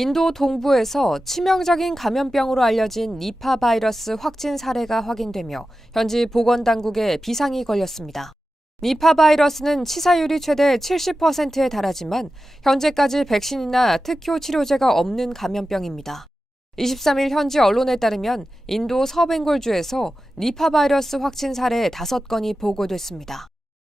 인도 동부에서 치명적인 감염병으로 알려진 니파 바이러스 확진 사례가 확인되며 현지 보건 당국에 비상이 걸렸습니다. 니파 바이러스는 치사율이 최대 70%에 달하지만 현재까지 백신이나 특효 치료제가 없는 감염병입니다. 23일 현지 언론에 따르면 인도 서벵골주에서 니파 바이러스 확진 사례 5건이 보고됐습니다.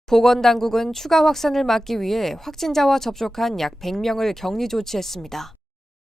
보건당국은 추가 확산을 막기 위해 확진자와 접촉한 약 100명을 격리 조치했습니다.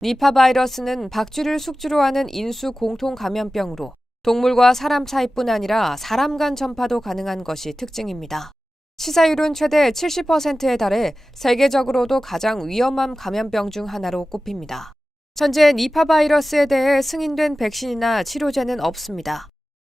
니파 바이러스는 박쥐를 숙주로 하는 인수 공통 감염병으로 동물과 사람 사이뿐 아니라 사람 간 전파도 가능한 것이 특징입니다. 치사율은 최대 70%에 달해 세계적으로도 가장 위험한 감염병 중 하나로 꼽힙니다. 현재 니파 바이러스에 대해 승인된 백신이나 치료제는 없습니다.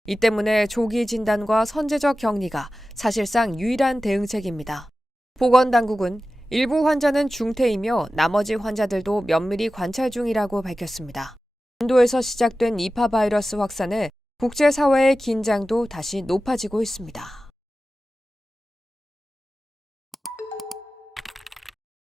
이 때문에 조기 진단과 선제적 격리가 사실상 유일한 대응책입니다. 보건당국은 일부 환자는 중태이며 나머지 환자들도 면밀히 관찰 중이라고 밝혔습니다. 인도에서 시작된 니파 바이러스 확산에 국제사회의 긴장도 다시 높아지고 있습니다.